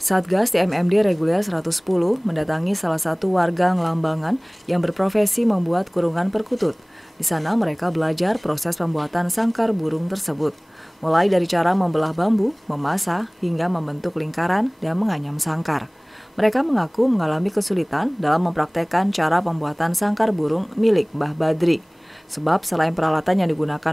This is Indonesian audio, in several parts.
Satgas TMMD reguler 110 mendatangi salah satu warga Ngelambangan yang berprofesi membuat kurungan perkutut. Di sana mereka belajar proses pembuatan sangkar burung tersebut. Mulai dari cara membelah bambu, memasak, hingga membentuk lingkaran dan menganyam sangkar. Mereka mengaku mengalami kesulitan dalam mempraktekkan cara pembuatan sangkar burung milik Mbah Badri. Sebab selain peralatan yang digunakan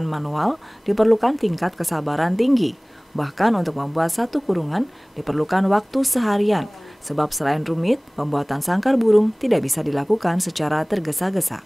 manual, diperlukan tingkat kesabaran tinggi Bahkan untuk membuat satu kurungan diperlukan waktu seharian, sebab selain rumit, pembuatan sangkar burung tidak bisa dilakukan secara tergesa-gesa.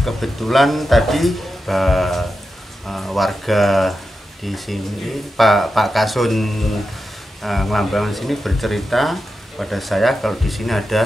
Kebetulan tadi Pak uh, warga di sini, Pak Pak Kasun uh, Ngelambangan sini bercerita pada saya kalau di sini ada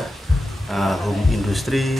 uh, home industri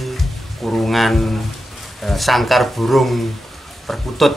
kurungan sangkar burung perkutut,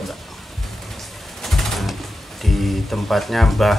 di tempatnya Mbah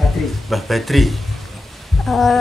Badri. Mbah Badri. Uh,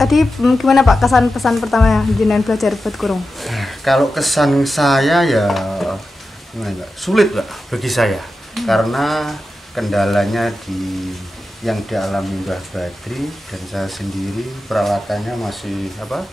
tadi gimana Pak kesan pesan pertama jenengan belajar buat kurung? Kalau kesan saya ya gimana sulit lah bagi saya hmm. karena kendalanya di yang dialami Mbah Badri dan saya sendiri peralatannya masih apa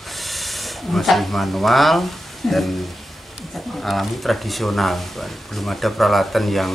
masih manual dan alami tradisional belum ada peralatan yang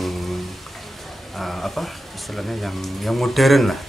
uh, apa istilahnya yang yang modern lah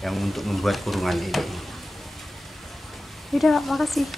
yang untuk membuat kurungan ini. Tidak, makasih.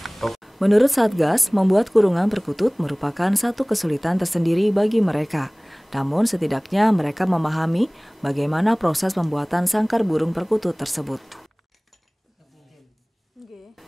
Menurut Satgas, membuat kurungan perkutut merupakan satu kesulitan tersendiri bagi mereka. Namun setidaknya mereka memahami bagaimana proses pembuatan sangkar burung perkutut tersebut.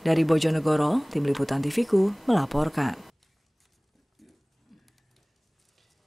Dari Bojonegoro, Tim Liputan TVku melaporkan.